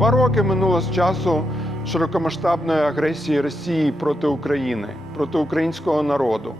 Два роки минуло з часу широкомасштабної агресії Росії проти України, проти українського народу.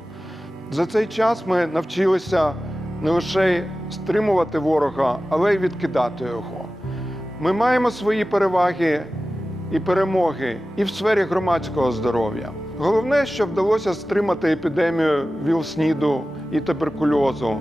За цей час ми навчилися не лише стримувати ворога, але й відкидати його. Ми маємо свої переваги і перемоги і в сфері громадського здоров'я. Головне, що вдалося стримати епідемію ВІЛ-СНІДу і туберкульозу.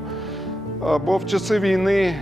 Бо в часи війни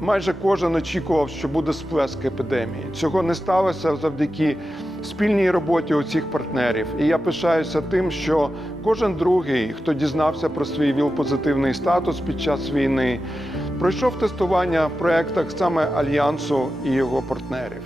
майже кожен очікував, що буде сплеск епідемії. Цього не сталося завдяки спільній роботі усіх партнерів. І я пишаюся тим, що кожен другий, хто дізнався про свій ВІЛ-позитивний статус під час війни, пройшов тестування в проєктах саме Альянсу і його партнерів.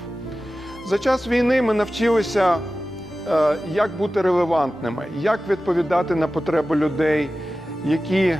За час війни ми навчилися, е, як бути релевантними, як відповідати на потреби людей, які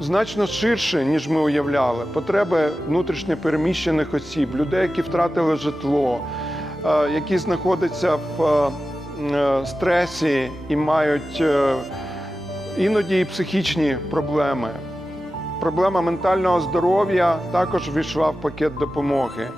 значно ширше, ніж ми уявляли. Потреби внутрішньо переміщених осіб, людей, які втратили житло, е, які знаходяться в е, е, стресі і мають іноді і психічні проблеми. Проблема ментального здоров'я також ввійшла в пакет допомоги.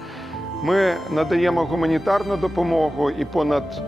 Ми надаємо гуманітарну допомогу, і понад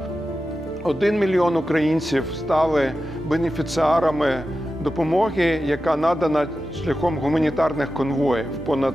1 мільйон українців стали бенефіціарами допомоги, яка надана шляхом гуманітарних конвоїв. Понад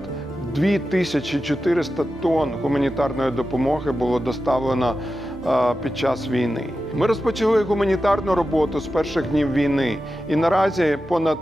2400 тонн гуманітарної допомоги було доставлено е, під час війни. Ми розпочали гуманітарну роботу з перших днів війни, і наразі понад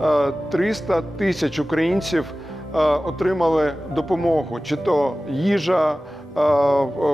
е, 300 тисяч українців е, отримали допомогу, чи то їжа, е, е,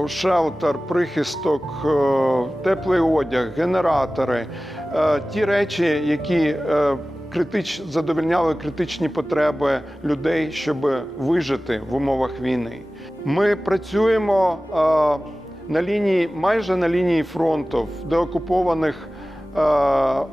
шелтер, прихисток, е, теплий одяг, генератори, е, ті речі, які е, критич, задовольняли критичні потреби людей, щоб вижити в умовах війни. Ми працюємо е, на лінії, майже на лінії фронту в деокупованих е,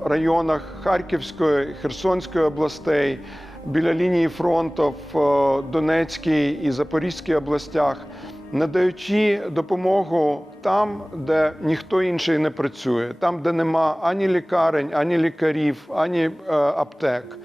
районах Харківської, Херсонської областей, біля лінії фронту в е, Донецькій і Запорізькій областях, надаючи допомогу там, де ніхто інший не працює, там, де нема ані лікарень, ані лікарів, ані е, аптек.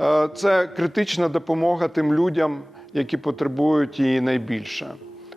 Е, Це критична допомога тим людям, які потребують її найбільше.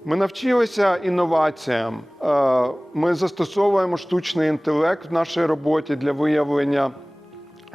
Ми навчилися інноваціям. Е, Ми застосовуємо штучний інтелект в нашій роботі для виявлення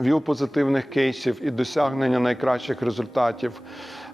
ВІЛ-позитивних кейсів і досягнення найкращих результатів.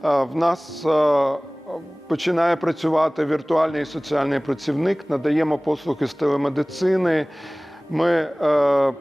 В нас починає працювати віртуальний соціальний працівник, надаємо послуги з телемедицини. Ми е,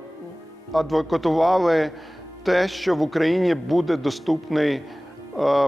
адвокатували те, що в Україні буде доступний е,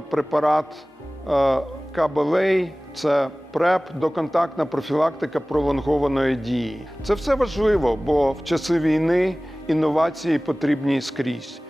препарат е, Кабелей, це ПРЕП, доконтактна профілактика пролонгованої дії. Це все важливо, бо в часи війни інновації потрібні скрізь.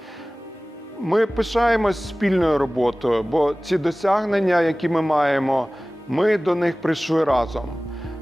Ми пишаємось спільною роботою, бо ці досягнення, які ми маємо, ми до них прийшли разом,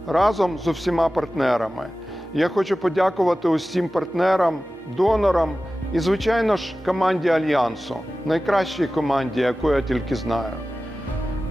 разом з усіма партнерами. Я хочу подякувати усім партнерам, донорам і, звичайно ж, команді Альянсу, найкращій команді, яку я тільки знаю.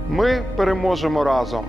Ми переможемо разом.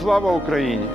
Слава Україні!